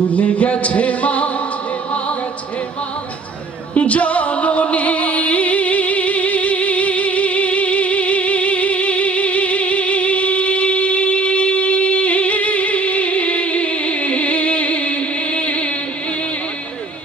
ভুলে গেছে মা। জননী।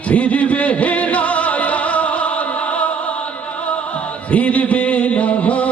ফিরবে না ফিরবে না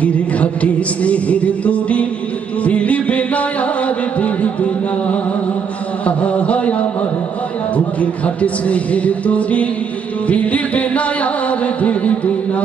বুকের ঘাটে স্নেহের তরি, ভিড়বে না আর ভিড়বে না। আহায় আমার বুকের ঘাটে স্নেহের তরি, ভিড়বে না আর ভিড়বে না।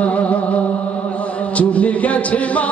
চলে গেছে মা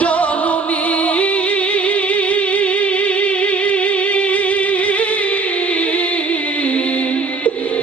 জননী।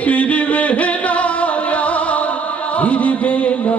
ফিরবে না ফিরবে না।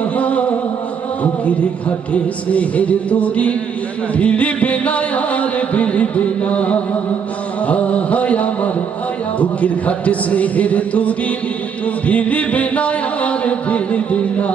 বুকের ঘাটে স্নেহের তরি, ভিড়িবে না আর ভিড়িবে না। আহায় আমার বুকের ঘাটে স্নেহের তরি, ভিড়িবে না আর ভিড়িবে না।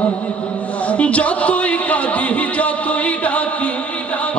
যতই কাঁদি, যতই ডাকি,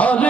আর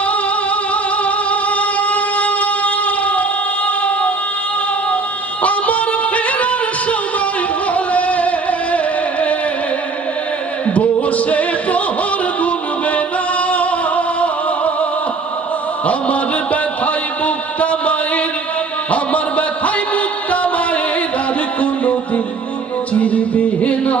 চিরবে না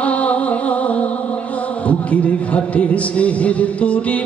বুকের ঘাটে স্নেহের তরি,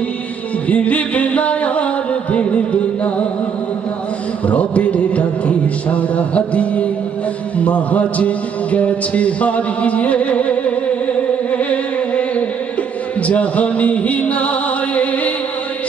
ভিড়বে না আর ভিড়বে না। রবের ডাকে সাড়া দিয়ে মাহাজে গেছে হারিয়ে। জাহানি নাই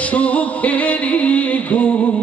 সুখেরি ঘুম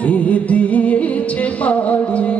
কে দিয়েছে পাড়িয়ে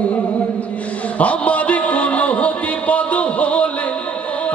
আমার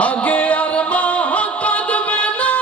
আগে আর মা কাঁদবে না।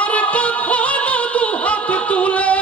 আর কখনো দু হাত তুলে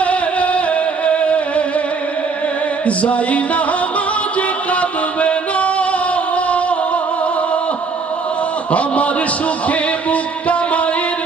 যাই না মাঝে কাঁদবে না। আমার সুখে মুক্তা মায়ের,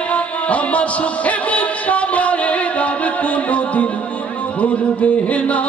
আমার সুখে মুক্তা মায়ের আর কোনোদিন ভুলবে না।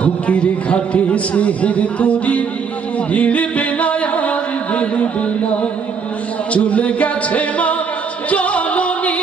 বুকের ঘাটে সেহের তরি ভিড়বে না আর ভিড়বে না চলে গেছে মা জননী।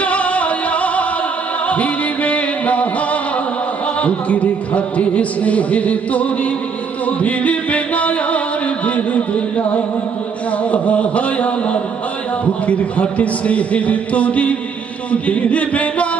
না আর ফিরবে না বুকের ঘাটে স্নেহের তরি ভিড়বে না আর ভিড়বে না হায় আমার বুকের ঘাটে স্নেহের তরি ভিড়বে না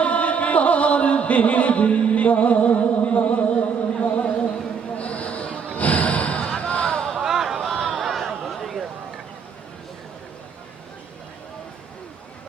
আর ভিড়বে না